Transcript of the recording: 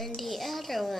and the other one.